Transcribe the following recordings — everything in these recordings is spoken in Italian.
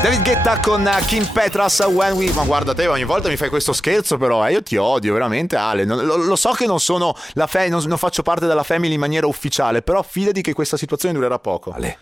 David Guetta con Kim Petras When We Ma guarda te ogni volta mi fai questo scherzo però eh, Io ti odio veramente Ale. Non, lo, lo, so che non sono la fe- non, non, faccio parte della family in maniera ufficiale Però fidati che questa situazione durerà poco. Ale.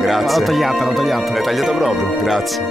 Grazie. L'ho tagliata, l'ho tagliata. L'hai tagliata proprio, grazie.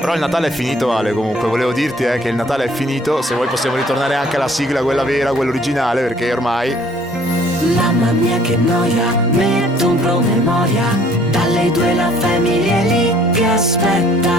Però il Natale è finito Ale comunque, volevo dirti eh, che il Natale è finito, se vuoi possiamo ritornare anche alla sigla, quella vera, quella originale, perché ormai... Mamma mia che noia, metto un promemoria, dalle due la famiglia è lì che aspetta,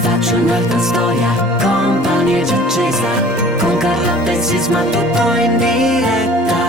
faccio un'altra storia, compagnia già accesa, con Carla e Sisma tutto in diretta.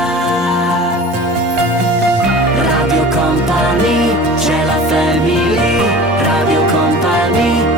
Radio Company, c'è la family, Radio Company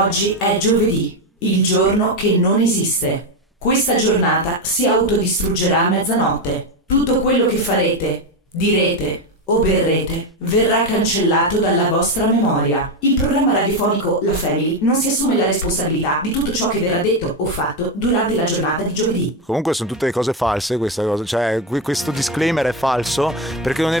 Oggi è giovedì, il giorno che non esiste. Questa giornata si autodistruggerà a mezzanotte. Tutto quello che farete, direte, o berrete verrà cancellato dalla vostra memoria. Il programma radiofonico La Family non si assume la responsabilità di tutto ciò che verrà detto o fatto durante la giornata di giovedì. Comunque sono tutte cose false questa cosa, cioè questo disclaimer è falso perché non è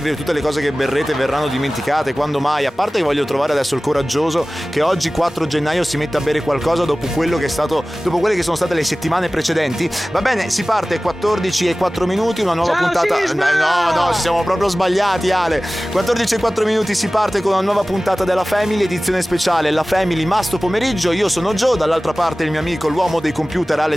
vero, tutte le cose che berrete verranno dimenticate, quando mai? A parte che voglio trovare adesso il coraggioso che oggi 4 gennaio si mette a bere qualcosa dopo quello che è stato, dopo quelle che sono state le settimane precedenti. Va bene, si parte 14 e 4 minuti, una nuova Ciao, puntata. Sisma! No, no, ci siamo proprio sbagliati. Natale. 14 e 4 minuti si parte con una nuova puntata della Family, edizione speciale La Family Masto pomeriggio. Io sono Joe, dall'altra parte il mio amico, l'uomo dei computer Ale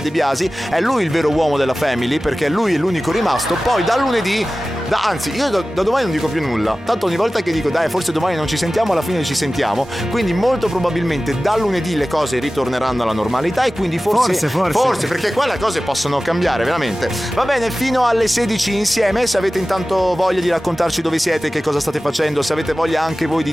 De Biasi. È lui il vero uomo della Family perché lui è l'unico rimasto. Poi da lunedì da, anzi, io da, da, domani non dico più nulla. Tanto ogni volta che dico dai, forse domani non ci sentiamo, alla fine ci sentiamo. Quindi molto probabilmente da lunedì le cose ritorneranno alla normalità e quindi forse forse, forse. forse perché qua le cose possono cambiare, veramente. Va bene, fino alle 16 insieme, se avete intanto voglia di raccontarci dove siete, che cosa state facendo, se avete voglia anche voi di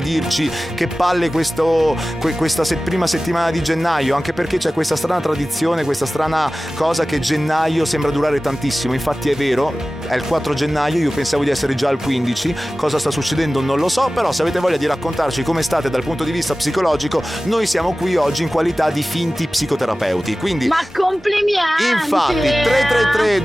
dirci che palle questo, que, questa se, prima settimana di gennaio, anche perché c'è questa strana tradizione, questa strana cosa che gennaio sembra durare tantissimo. Infatti è vero, è il 4 gennaio, io penso pensavo di essere già al 15, cosa sta succedendo non lo so, però se avete voglia di raccontarci come state dal punto di vista psicologico, noi siamo qui oggi in qualità di finti psicoterapeuti. Quindi Ma complimenti! Infatti 333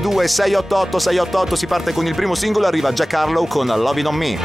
2688 688 si parte con il primo singolo, arriva Jack Harlow con Loving on Me.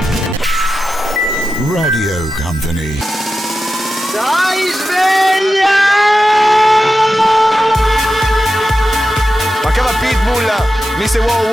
Radio Company. Dai sveglia! Mancava Pitbull, Mr. Wow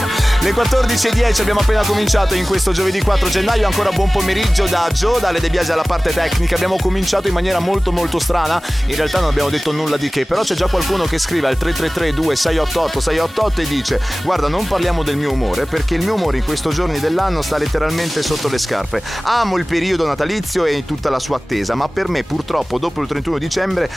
Le 14.10 abbiamo appena cominciato in questo giovedì 4 gennaio, ancora buon pomeriggio da Joe, dalle De Biasi alla parte tecnica. Abbiamo cominciato in maniera molto molto strana, in realtà non abbiamo detto nulla di che, però c'è già qualcuno che scrive al 333 2688 688 e dice guarda non parliamo del mio umore perché il mio umore in questi giorni dell'anno sta letteralmente sotto le scarpe. Amo il periodo natalizio e tutta la sua attesa, ma per me purtroppo dopo il 31 dicembre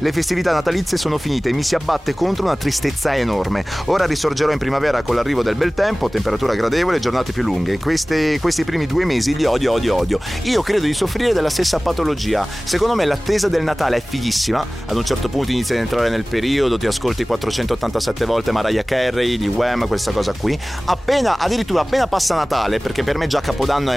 le festività natalizie sono finite e mi si abbatte contro una tristezza enorme. Ora risorgerò in primavera con l'arrivo del bel tempo, temperatura gradevole, giornate più lunghe. Queste, questi primi due mesi li odio, odio, odio. Io credo di soffrire della stessa patologia. Secondo me l'attesa del Natale è fighissima. Ad un certo punto inizi ad entrare nel periodo, ti ascolti 487 volte Mariah Carey, di Wham, questa cosa qui. Appena, addirittura appena passa Natale, perché per me già Capodanno è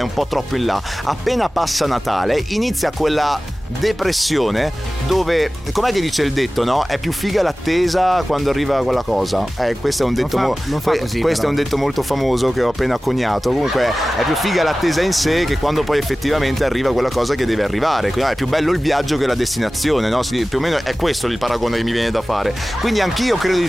un po' troppo in là, appena passa Natale inizia quella depressione dove com'è che dice il detto no? È più figa l'attesa quando arriva quella cosa. Eh questo è un detto non fa, non fa così, questo però. è un detto molto famoso che ho appena coniato. Comunque è più figa l'attesa in sé che quando poi effettivamente arriva quella cosa che deve arrivare. Quindi, no, è più bello il viaggio che la destinazione no? Sì, più o meno è questo il paragone che mi viene da fare. Quindi anch'io credo di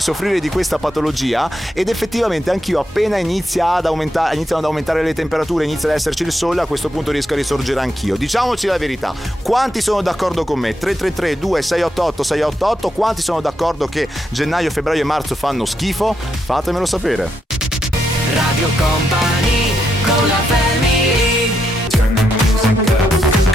soffrire di questa patologia ed effettivamente anch'io appena inizia ad aumentare, iniziano ad aumentare le temperature inizia ad esserci il sole a questo punto riesco a risorgere anch'io. Diciamoci la verità. Quanti sono sono d'accordo con me? 333 2688 688 quanti sono d'accordo che gennaio, febbraio e marzo fanno schifo? Fatemelo sapere. Radio Company con la family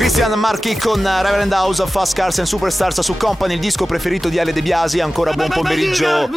Christian Marchi con Reverend House of Fast Cars and Superstars su Company, il disco preferito di Ale De Biasi. Ancora buon pomeriggio.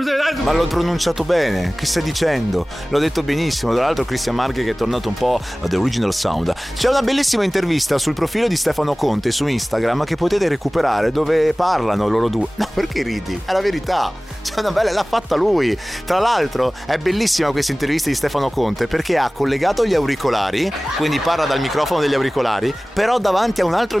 Ma l'ho pronunciato bene, che stai dicendo? L'ho detto benissimo. Tra l'altro, Christian Marchi che è tornato un po' ad original sound. C'è una bellissima intervista sul profilo di Stefano Conte su Instagram che potete recuperare dove parlano loro due. No, perché ridi? È la verità. Una bella, l'ha fatta lui. Tra l'altro, è bellissima questa intervista di Stefano Conte perché ha collegato gli auricolari, quindi parla dal microfono degli auricolari, però davanti a un altro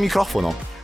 microfono.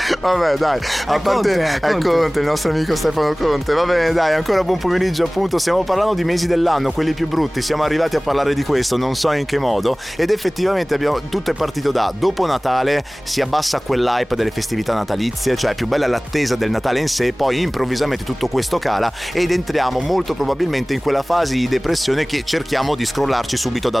Vabbè, dai. A È parte Conte, è Conte. Conte, il nostro amico Stefano Conte. Va bene, dai, ancora buon pomeriggio, appunto. Stiamo parlando di mesi dell'anno, quelli più brutti. Siamo arrivati a parlare di questo, non so in che modo. Ed effettivamente abbiamo tutto è partito da dopo Natale si abbassa quell'hype delle festività natalizie, cioè è più bella l'attesa del Natale in sé, poi improvvisamente tutto questo cala ed entriamo molto probabilmente in quella fase di depressione che cerchiamo di scrollarci subito da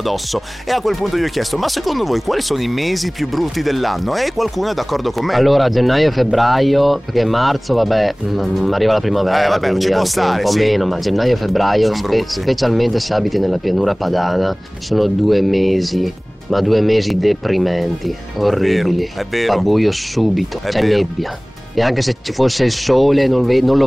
dosso. E a quel punto io ho chiesto: "Ma secondo voi quali sono i mesi più brutti dell'anno?" E qualcuno è d'accordo con me. Allora, gennaio e febbraio, perché marzo, vabbè, mm, arriva la primavera, Eh, vabbè, quindi ci può anche stare, un po' sì. meno, ma gennaio e febbraio, spe- specialmente se abiti nella pianura padana, sono due mesi, ma due mesi deprimenti, orribili. è vero. Fa buio subito, È c'è vero. nebbia. E anche se ci fosse il sole non, ve- non lo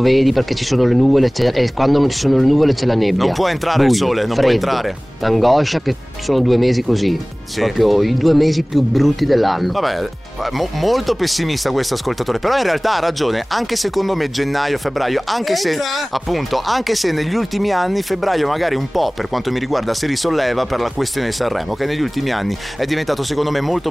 vedi perché ci sono le nuvole c'è- e quando non ci sono le nuvole c'è la nebbia. Non può entrare il Buio, sole, non può freddo, entrare. L'angoscia che sono due mesi così, Sì. proprio i due mesi più brutti dell'anno. Vabbè, mo- molto pessimista questo ascoltatore, però in realtà ha ragione, anche secondo me gennaio, febbraio, anche se appunto, anche se negli ultimi anni febbraio magari un po' per quanto mi riguarda si risolleva per la questione di Sanremo, che negli ultimi anni è diventato secondo me molto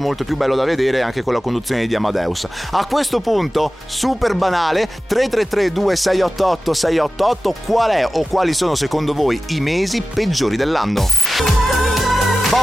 molto più bello da vedere anche con la conduzione di Amadeus. A questo punto, super banale, 333 2688 688, qual è o quali sono secondo voi i mesi peggiori dell'anno?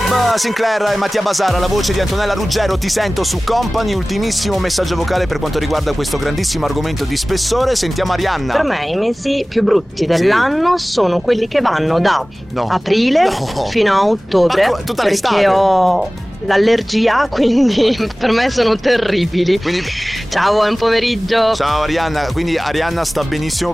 Bob Sinclair e Mattia Basara, la voce di Antonella Ruggero, ti sento su Company. Ultimissimo messaggio vocale per quanto riguarda questo grandissimo argomento di spessore. Sentiamo Arianna. Per me i mesi più brutti dell'anno sono quelli che vanno da No. aprile No. fino a ottobre Ma tutta l'estate? perché ho l'allergia, quindi per me sono terribili. Quindi, Ciao, buon pomeriggio. ciao Arianna. Quindi Arianna sta benissimo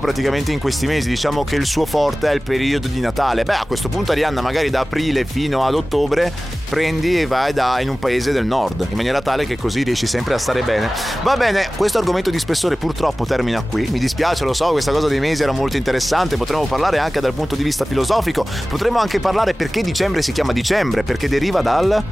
praticamente in questi mesi. Diciamo che il suo forte è il periodo di Natale. Beh, a questo punto Arianna magari da aprile fino ad ottobre prendi e vai da, in un paese del nord, in maniera tale che così riesci sempre a stare bene. Va bene, questo argomento di spessore purtroppo termina qui. Mi dispiace, lo so, questa cosa dei mesi era molto interessante. Potremmo parlare anche dal punto di vista filosofico. Potremmo anche parlare perché dicembre si chiama dicembre, perché deriva dal...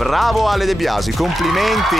Bravo Ale De Biasi, complimenti.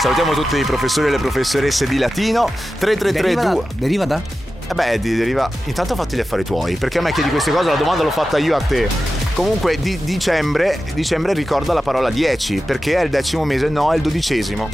Salutiamo tutti i professori e le professoresse di latino. Deriva 3332. da, deriva da? Eh beh, di- deriva. Intanto fatti gli affari tuoi, perché a me chiedi queste cose, la domanda l'ho fatta io a te. Comunque, di- dicembre, dicembre ricorda la parola 10, perché è il decimo mese, no, è il dodicesimo.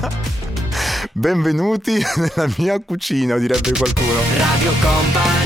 Benvenuti nella mia cucina, direbbe qualcuno. Radio Company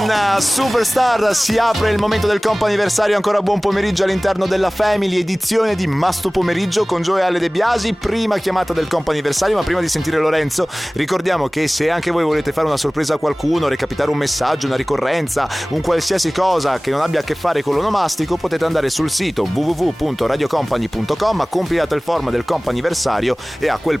Superstar si apre il momento del compo anniversario ancora buon pomeriggio all'interno della Family edizione di Masto Pomeriggio con Joe e Ale De Biasi prima chiamata del compo anniversario ma prima di sentire Lorenzo ricordiamo che se anche voi volete fare una sorpresa a qualcuno recapitare un messaggio una ricorrenza un qualsiasi cosa che non abbia a che fare con l'onomastico potete andare sul sito www.radiocompany.com compilate il form del compo anniversario e a quel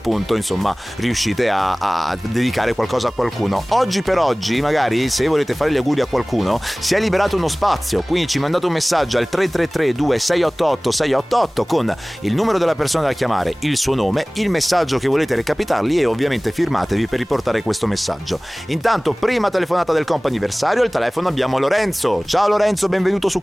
punto insomma riuscite a, a dedicare qualcosa a qualcuno. Oggi per oggi magari se volete fare gli auguri a qualcuno si è liberato uno spazio quindi ci mandate un messaggio al 333 2688 688 con il numero della persona da chiamare il suo nome il messaggio che volete recapitargli e ovviamente firmatevi per riportare questo messaggio intanto prima telefonata del comp anniversario al telefono abbiamo Lorenzo ciao Lorenzo benvenuto su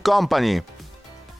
Company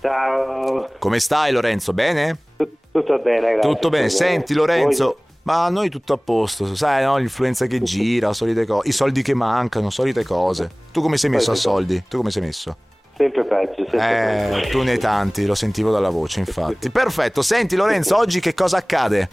Ciao, come stai Lorenzo bene? Tut- tutto bene, grazie. Tutto bene, senti Voi? Ma a noi tutto a posto, sai, no? L'influenza che gira, solite cose, i soldi che mancano, solite cose. Tu come sei messo a soldi? Tu come sei messo? Sempre peggio, sempre Eh, peggio. tu ne hai tanti, lo sentivo dalla voce, infatti. Perfetto, senti Lorenzo, oggi che cosa accade?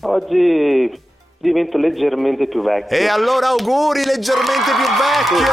Oggi divento leggermente più vecchio. E allora auguri leggermente più vecchio!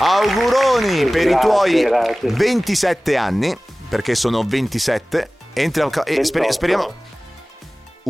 Auguroni per i tuoi grazie. 27 anni, perché sono 27. Entri al ca- e sper- 28. speriamo.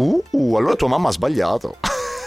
Uh, uh, allora tua mamma ha sbagliato.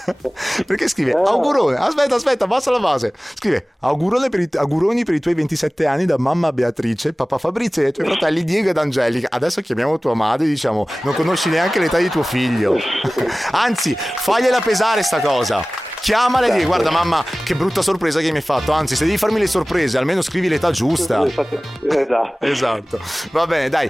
Perché scrive Ah. augurone? Aspetta, aspetta, basta la base. Scrive augurone per i, auguroni per i tuoi 27 anni da mamma Beatrice, papà Fabrizio e i tuoi fratelli Diego ed Angelica. Adesso chiamiamo tua madre e diciamo non conosci neanche l'età di tuo figlio. Anzi, fagliela pesare sta cosa. Chiamala e digli guarda mamma che brutta sorpresa che mi hai fatto, anzi se devi farmi le sorprese almeno scrivi l'età giusta. Esatto. Esatto. Va bene, dai,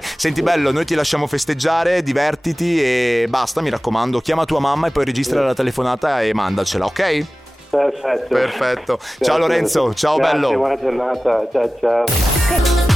senti bello, noi ti lasciamo festeggiare, divertiti e basta, mi raccomando, chiama tua mamma e poi registra la telefonata e mandacela, ok? Perfetto. Perfetto. Ciao. Lorenzo, ciao Grazie, bello. Buona giornata. Ciao ciao.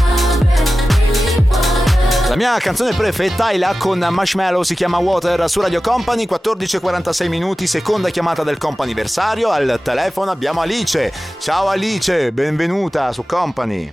La mia canzone prefe è Tyla con Marshmallow si chiama Water su Radio Company 14:46 minuti seconda chiamata del comp'anniversario al telefono abbiamo Alice ciao Alice benvenuta su Company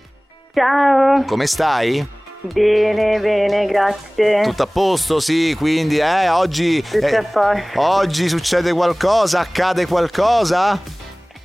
Ciao, come stai? bene, bene, grazie. Tutto a posto sì quindi eh oggi Tutto eh, a posto. oggi succede qualcosa accade qualcosa?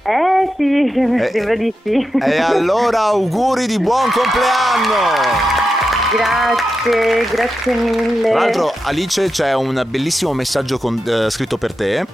Eh sì, Eh. sembra di sì. E allora auguri di buon compleanno! Grazie, grazie mille. Tra l'altro, Alice, c'è un bellissimo messaggio con- eh, scritto per te.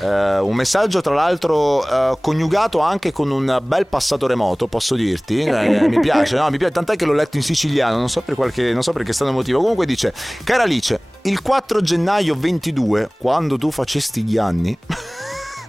Eh, un messaggio, tra l'altro, eh, coniugato anche con un bel passato remoto, posso dirti. Eh, mi piace, no? Mi piace, tant'è che l'ho letto in siciliano, non so per qualche, non so per che strano motivo. Comunque dice: Cara Alice, il 4 gennaio 22, quando tu facesti gli anni.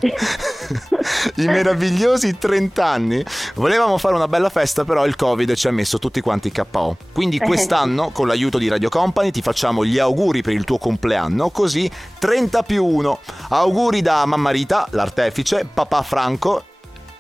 I meravigliosi 30 anni. Volevamo fare una bella festa, però il Covid ci ha messo tutti quanti KO. Quindi quest'anno, con l'aiuto di Radio Company, ti facciamo gli auguri per il tuo compleanno, così 30 più 1. Auguri da mamma Rita, l'artefice, papà Franco,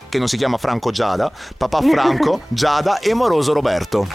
che non si chiama Franco Giada, papà Franco, Giada e moroso Roberto.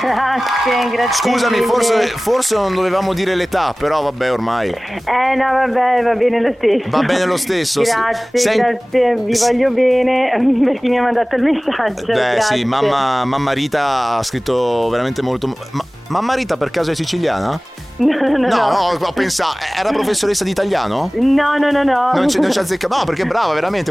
Grazie, grazie. Scusami, forse, forse non dovevamo dire l'età, però vabbè ormai. Eh no, vabbè, va bene lo stesso. Va bene lo stesso. Grazie, Sen- grazie, vi voglio bene per chi mi ha mandato il messaggio. Beh, grazie. sì, mamma, mamma Rita ha scritto veramente molto. Ma, mamma Rita per caso è siciliana? No, no, no. No, no, ho pensato. Era professoressa di italiano? No, no, no, no. Non ci, non ci azzecca. No, perché brava, veramente.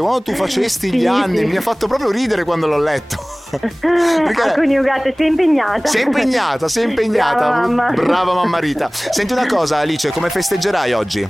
Quando tu facesti gli Sì, anni, sì. mi ha fatto proprio ridere quando l'ho letto. Perché- Ha coniugato, sei impegnata. Sei impegnata, sei impegnata. Brava mamma. Brava mamma Rita. Senti una cosa, Alice, come festeggerai oggi?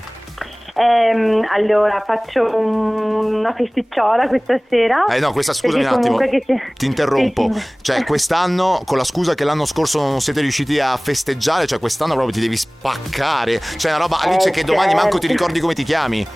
Ehm, allora, faccio un- una festicciola questa sera. Eh no, questa scusami un Perché attimo. comunque che si- Ti interrompo. Sì, sì. Cioè, quest'anno, con la scusa che l'anno scorso non siete riusciti a festeggiare, cioè quest'anno proprio ti devi spaccare. Cioè, una roba, Alice, Eh, che domani manco ti certo. ricordi come ti chiami.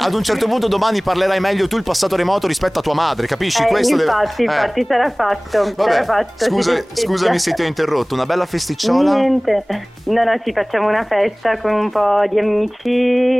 Ad un- certo punto domani parlerai meglio tu il passato remoto rispetto a tua madre, capisci? Eh, Questo deve- infatti, eh. infatti sarà fatto. Vabbè, sarà fatto scusa- scusami se ti ho interrotto. Una bella festicciola? Niente. No, no, ci facciamo una festa con un po' di amici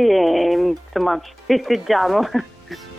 e insomma festeggiamo.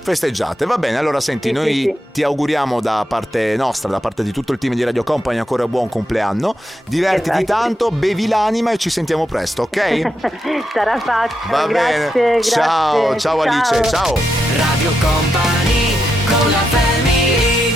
Festeggiate, va bene. Allora, senti, Sì, noi sì, sì. ti auguriamo da parte nostra, da parte di tutto il team di Radio Company, ancora buon compleanno. Divertiti Esatto. tanto, bevi l'anima e ci sentiamo presto, ok? sarà fatto. Va grazie, bene. grazie. Ciao, ciao Alice, ciao. Radio Company con la family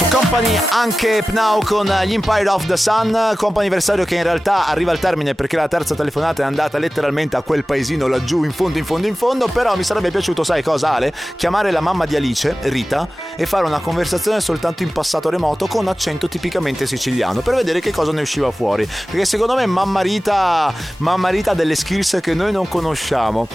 Su Company anche Pnau con gli Empire of the Sun, comp'anniversario che in realtà arriva al termine perché la terza telefonata è andata letteralmente a quel paesino laggiù in fondo in fondo in fondo, però mi sarebbe piaciuto, sai cosa Ale? Chiamare la mamma di Alice, Rita, e fare una conversazione soltanto in passato remoto con accento tipicamente siciliano per vedere che cosa ne usciva fuori, perché secondo me mamma Rita, mamma Rita ha delle skills che noi non conosciamo.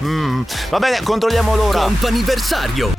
Mm. Va bene, controlliamo l'ora. Comp'anniversario.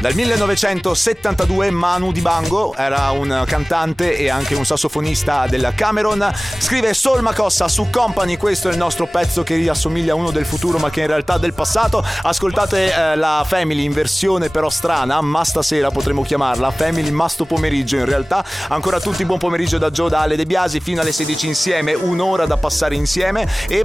Dal 1972 Manu Dibango era un cantante e anche un sassofonista della Cameron. Scrive Sol Macossa su Company, questo è il nostro pezzo che riassomiglia a uno del futuro ma che in realtà è del passato. Ascoltate eh, la Family in versione però strana, ma stasera potremmo chiamarla Family ma sto pomeriggio in realtà. Ancora tutti buon pomeriggio da Gio, da Ale De Biasi fino alle 16 insieme, un'ora da passare insieme e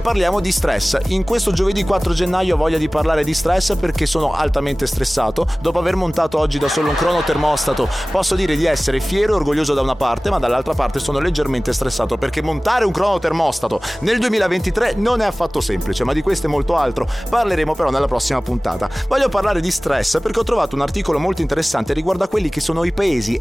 parliamo di stress. In questo giovedì 4 gennaio ho voglia di parlare di stress perché sono altamente stressato dopo aver montato oggi da solo un cronotermostato. Posso dire di essere fiero e orgoglioso da una parte, ma dall'altra parte sono leggermente stressato perché montare un cronotermostato nel 2023 non è affatto semplice, ma di questo e molto altro parleremo però nella prossima puntata. Voglio parlare di stress perché ho trovato un articolo molto interessante riguardo a quelli che sono i paesi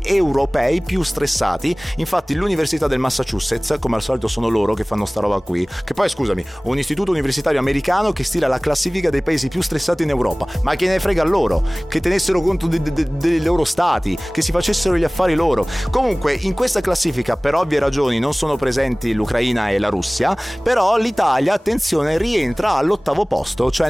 europei più stressati. Infatti l'Università del Massachusetts, come al solito sono loro che fanno sta roba qui, che poi scusami, un istituto universitario americano che stila la classifica dei paesi più stressati in Europa. Ma che ne frega loro? Che tenessero conto de- de- de- dei loro stati, che si facessero gli affari loro. Comunque, in questa classifica, per ovvie ragioni, non sono presenti l'Ucraina e la Russia, però l'Italia, attenzione, rientra all'ottavo posto, cioè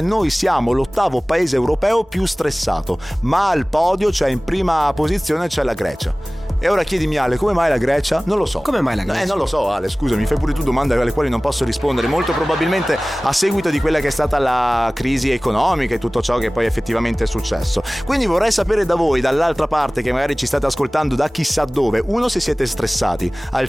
noi siamo l'ottavo paese europeo più stressato, ma al podio, cioè in prima posizione, c'è la Grecia. E ora chiedimi Ale, come mai la Grecia? Non lo so. Come mai la Grecia? Eh, non lo so Ale, scusami, fai pure tu domande alle quali non posso rispondere. Molto probabilmente a seguito di quella che è stata la crisi economica e tutto ciò che poi effettivamente è successo. Quindi vorrei sapere da voi, dall'altra parte, che magari ci state ascoltando da chissà dove, uno se siete stressati al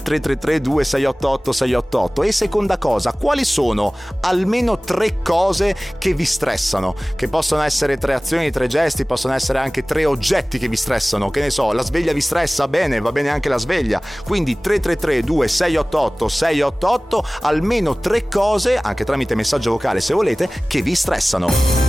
333 2688 688 e seconda cosa, quali sono almeno tre cose che vi stressano? Che possono essere tre azioni, tre gesti, possono essere anche tre oggetti che vi stressano. Che ne so, la sveglia vi stressa bene, va bene anche la sveglia. Quindi 333 2688 688 almeno tre cose, anche tramite messaggio vocale se volete, che vi stressano.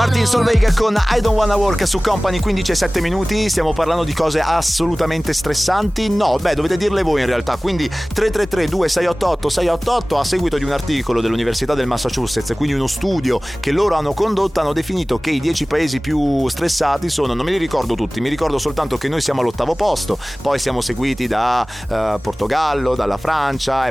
Martin Solveig con I Don't Wanna Work su Company 15 e 7 minuti. Stiamo parlando di cose assolutamente stressanti. No, beh, dovete dirle voi in realtà. Quindi 333 2688 688 a seguito di un articolo dell'Università del Massachusetts, quindi uno studio che loro hanno condotto, hanno definito che i 10 paesi più stressati sono, non me li ricordo tutti, mi ricordo soltanto che noi siamo all'ottavo posto, poi siamo seguiti da eh, Portogallo, dalla Francia, è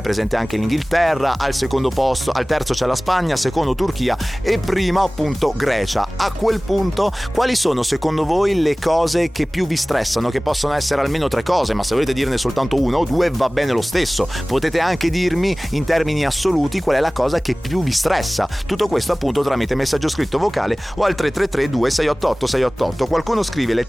presente anche l'Inghilterra, al secondo posto, al terzo c'è la Spagna, secondo Turchia e prima appunto Grecia. A quel punto, quali sono secondo voi le cose che più vi stressano? Che possono essere almeno tre cose, ma se volete dirne soltanto una o due va bene lo stesso. Potete anche dirmi in termini assoluti qual è la cosa che più vi stressa. Tutto questo appunto tramite messaggio scritto vocale o al 333 2688 688. Qualcuno scrive le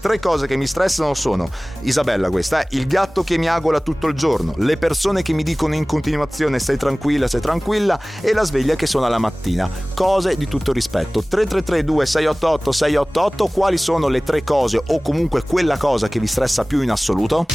tre cose che mi stressano sono Isabella questa, è il gatto che mi agola tutto il giorno, le persone che mi dicono in continuazione stai tranquilla, stai tranquilla e la sveglia che suona la mattina. Cose di tutto rispetto. 333 2688 688 quali sono le tre cose o comunque quella cosa che vi stressa più in assoluto?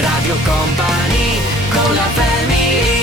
Radio Company con la family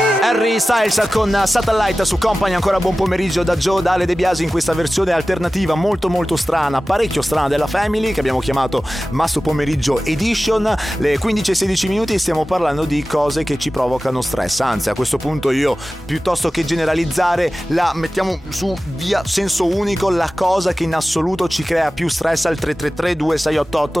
Harry Styles con Satellite su Company, ancora buon pomeriggio da Joe, da Ale De Biasi in questa versione alternativa molto molto strana, parecchio strana della Family che abbiamo chiamato Masso Pomeriggio Edition, le 15 e 16 minuti stiamo parlando di cose che ci provocano stress, anzi a questo punto io piuttosto che generalizzare la mettiamo su via senso unico la cosa che in assoluto ci crea più stress al 333 2688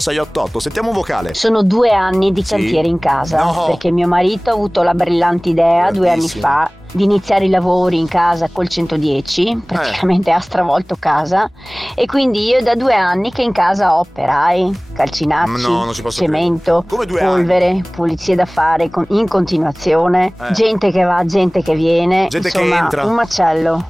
688, sentiamo un vocale. Sono due anni di Sì. cantiere in casa No. perché mio marito ha avuto la brillante idea due anni Bravissimo. fa di iniziare i lavori in casa col 110, praticamente ha stravolto casa e quindi io da due anni che in casa ho operai, calcinacci, No, cemento, polvere, pulizie da fare in continuazione, Eh. gente che va, gente che viene, Gente che insomma entra. un macello,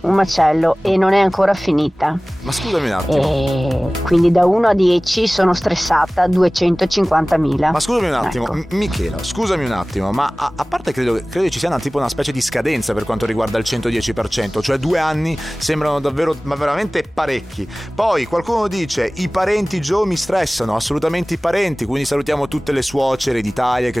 un macello e non è ancora finita. Ma scusami un attimo. E quindi da 1 a 10 sono stressata 250.000. Ma scusami un attimo, Ecco. M- Michela, scusami un attimo, ma a, a parte credo, credo ci sia una, tipo una specie di scadenza per quanto riguarda il 110%, cioè due anni sembrano davvero, ma veramente parecchi. Poi qualcuno dice i parenti Joe mi stressano, assolutamente i parenti, quindi salutiamo tutte le suocere d'Italia che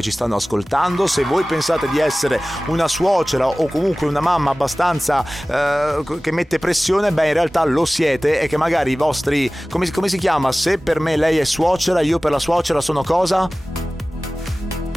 ci stanno ascoltando. Se voi pensate di essere una suocera o comunque una mamma abbastanza eh, che mette pressione, beh in realtà lo siete e che magari i vostri, come, come si chiama? Se per me lei è suocera, io per la suocera sono cosa?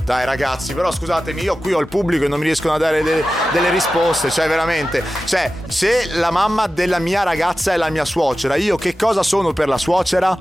Dai ragazzi, però scusatemi, io qui ho il pubblico e non mi riescono a dare de- delle risposte, cioè veramente, cioè se la mamma della mia ragazza è la mia suocera, io che cosa sono per la suocera?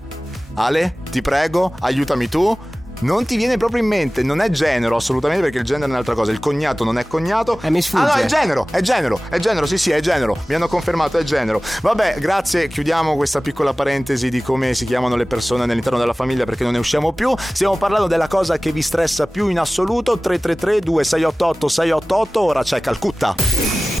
Ale, ti prego, aiutami tu. Non ti viene proprio in mente, non è genero assolutamente perché il genero è un'altra cosa, il cognato non è cognato. Eh, mi sfugge. Ah no, è genero, è genero, è genero, sì sì, è genero, mi hanno confermato, è genero. Vabbè, grazie, chiudiamo questa piccola parentesi di come si chiamano le persone all'interno della famiglia perché non ne usciamo più. Stiamo parlando della cosa che vi stressa più in assoluto, 333 2688 688, ora c'è Calcutta.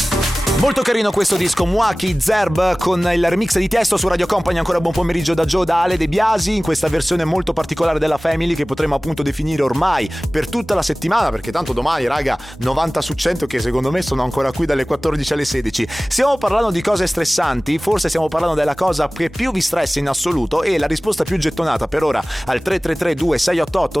Molto carino questo disco, Muaki Zerb con il remix di testo su Radio Company. Ancora buon pomeriggio da Joe, da Ale De Biasi, in questa versione molto particolare della Family che potremo appunto definire ormai per tutta la settimana, perché tanto domani, raga, 90 su 100 che secondo me sono ancora qui dalle 14 alle 16. Stiamo parlando di cose stressanti, forse stiamo parlando della cosa che più vi stressa in assoluto e la risposta più gettonata per ora al 333 2688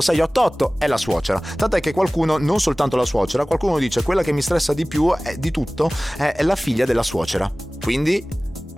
688 è la suocera. Tant'è che qualcuno, non soltanto la suocera, qualcuno dice quella che mi stressa di più è, di tutto è la figlia della suocera. Quindi,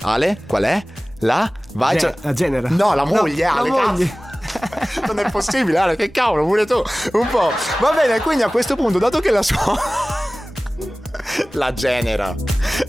Ale, qual è? La? Vai, Ge- c'è- la genera. No, la No, moglie, la Ale, moglie. cazzo. Non è possibile, Ale, che cavolo, pure tu. Un po'. Va bene, quindi a questo punto, dato che la sua. La genera.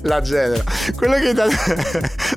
La genera. Quello che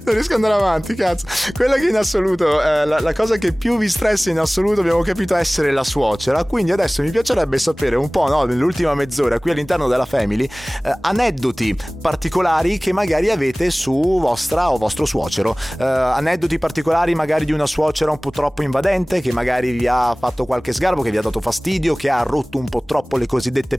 non riesco ad andare avanti, cazzo. Quello che in assoluto, eh, la, la, cosa che più vi stressa in assoluto abbiamo capito essere la suocera. Quindi adesso mi piacerebbe sapere un po', no, nell'ultima mezz'ora qui all'interno della Family, eh, aneddoti particolari che magari avete su vostra o vostro suocero. Eh, aneddoti particolari magari di una suocera un po' troppo invadente, che magari vi ha fatto qualche sgarbo, che vi ha dato fastidio, che ha rotto un po' troppo le cosiddette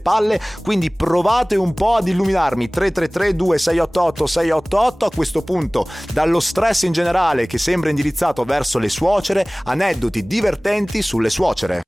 palle. Quindi provate un po' ad illuminarmi 333 2688 688 a questo punto dallo stress in generale che sembra indirizzato verso le suocere, aneddoti divertenti sulle suocere.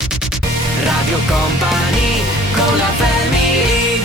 Radio Company con la family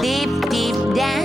Deep deep down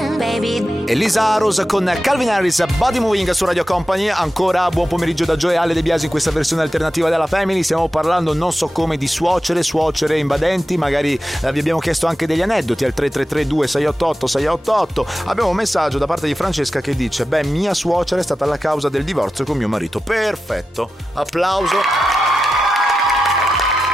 Elisa Aros con Calvin Harris Body Moving su Radio Company. Ancora buon pomeriggio da Joe Ale De Biasi in questa versione alternativa della Family. Stiamo parlando non so come di suocere suocere invadenti. Magari eh, vi abbiamo chiesto anche degli aneddoti al 333 2688 688 abbiamo un messaggio da parte di Francesca che dice beh mia suocera è stata la causa del divorzio con mio marito. Perfetto. Applauso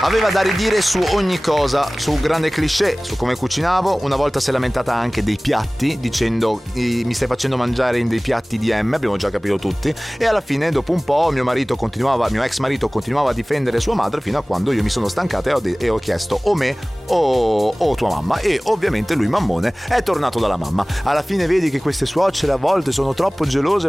Aveva da ridire su ogni cosa, su un grande cliché, su come cucinavo. Una volta si è lamentata anche dei piatti, dicendo mi stai facendo mangiare in dei piatti di M, abbiamo già capito tutti. E alla fine, dopo un po', mio marito continuava, mio ex marito continuava a difendere sua madre fino a quando io mi sono stancata e ho, e ho chiesto o me o, o, tua mamma. E ovviamente lui, mammone, è tornato dalla mamma. Alla fine vedi che queste suocere a volte sono troppo gelose,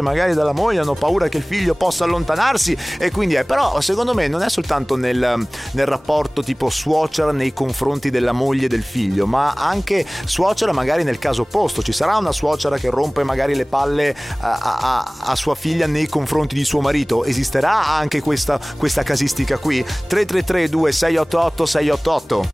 magari dalla moglie, hanno paura che il figlio possa allontanarsi. E quindi è, però, secondo me, non è soltanto nel, nel rapporto rapporto tipo suocera nei confronti della moglie del figlio, ma anche suocera magari nel caso opposto. Ci sarà una suocera che rompe magari le palle a, a, a sua figlia nei confronti di suo marito? Esisterà anche questa, questa casistica qui? 333 2688 688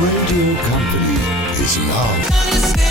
Radio Company is love.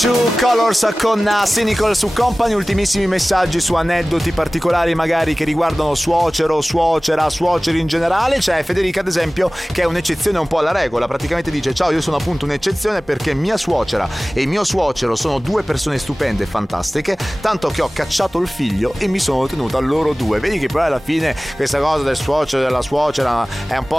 True Colors con uh, Cynical su Company, ultimissimi messaggi su aneddoti particolari magari che riguardano suocero, suocera, suoceri in generale. C'è Federica ad esempio che è un'eccezione un po' alla regola, praticamente dice ciao io sono appunto un'eccezione perché mia suocera e mio suocero sono due persone stupende e fantastiche, tanto che ho cacciato il figlio e mi sono tenuta loro due. Vedi che poi alla fine questa cosa del suocero e della suocera è un po'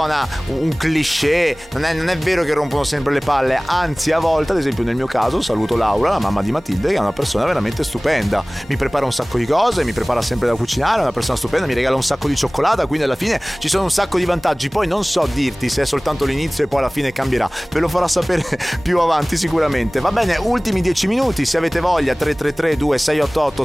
una, un cliché, non è, non è vero che rompono sempre le palle, anzi a volte ad esempio nel mio caso saluto la Laura, la mamma di Matilde, che è una persona veramente stupenda. Mi prepara un sacco di cose, mi prepara sempre da cucinare, è una persona stupenda, mi regala un sacco di cioccolata, quindi alla fine ci sono un sacco di vantaggi. Poi non so dirti se è soltanto l'inizio e poi alla fine cambierà. Ve lo farò sapere più avanti sicuramente. Va bene, ultimi 10 minuti, se avete voglia 333 2688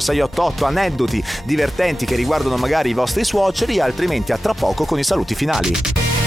688 aneddoti divertenti che riguardano magari i vostri suoceri, altrimenti a tra poco con i saluti finali.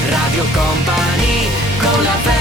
Radio Company con la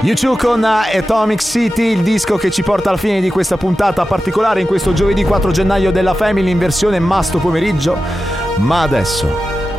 YouTube con Atomic City, il disco che ci porta alla fine di questa puntata particolare in questo giovedì 4 gennaio della Family in versione masto pomeriggio. Ma adesso,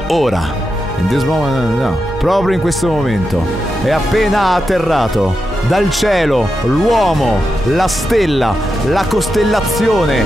ora, in this moment, no, proprio in questo momento, è appena atterrato dal cielo l'uomo, la stella, la costellazione,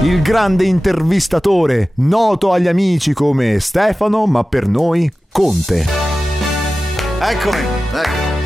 il grande intervistatore, noto agli amici come Stefano, ma per noi Conte. Eccomi, ecco.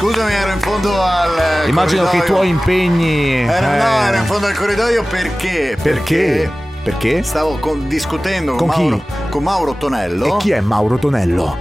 Scusami, ero in fondo al. Immagino corridoio. che i tuoi impegni. Era, eh... No, ero in fondo al corridoio perché? Perché? Perché? Stavo con, discutendo con, con, Mauro, con Mauro Tonello. E chi è Mauro Tonello?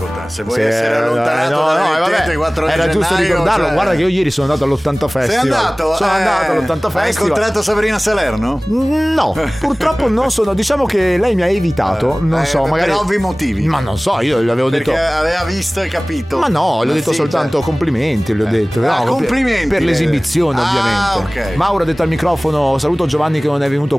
Ascolta, se vuoi se, essere allontanato no, no, vabbè, 4 era gennaio, giusto ricordarlo. Cioè... Guarda che io ieri sono andato all'80 Festival. Sei andato? Sono eh, andato all'80 Festival. Hai incontrato Sabrina Salerno? No, purtroppo non sono. Diciamo che lei mi ha evitato. Non eh, so, per magari. Per ovvi motivi. Ma non so, io le avevo Perché detto. aveva visto e capito. Ma no, le ho detto sì, soltanto cioè... complimenti. Le ho detto. Ah, no, complimenti. Per, per l'esibizione, ah, ovviamente. Okay. Mauro ha detto al microfono: Saluto Giovanni che non è venuto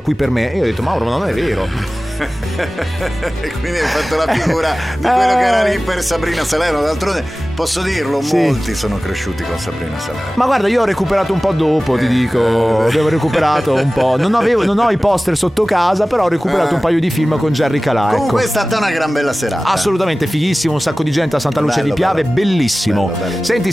qui per me. E io ho detto, Mauro, ma non è vero. e quindi hai fatto la figura di quello che era lì per Sabrina Salerno. D'altronde posso dirlo, sì. molti sono cresciuti con Sabrina Salerno. Ma guarda, io ho recuperato un po' dopo, ti eh, dico. Avevo recuperato un po'. Non, avevo, non, ho i poster sotto casa, però ho recuperato eh. un paio di film con Jerry Calà. Comunque ecco. è stata una gran bella serata. Assolutamente fighissimo, un sacco di gente a Santa Luce bello, di Piave, bello. bellissimo. Bello, bello, Senti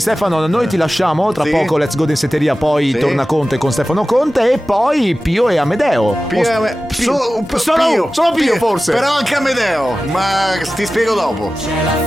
Stefano, noi ti lasciamo, tra sì. poco Let's Go Densetteria, poi sì. torna Conte con Stefano Conte e poi Pio e Amedeo. Pio, e Ame- Pio. Pio, Pio forse. Però anche Amedeo, ma ti spiego dopo.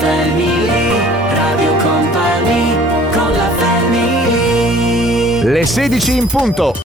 Family, Radio Company, con la family. Le 16 in punto.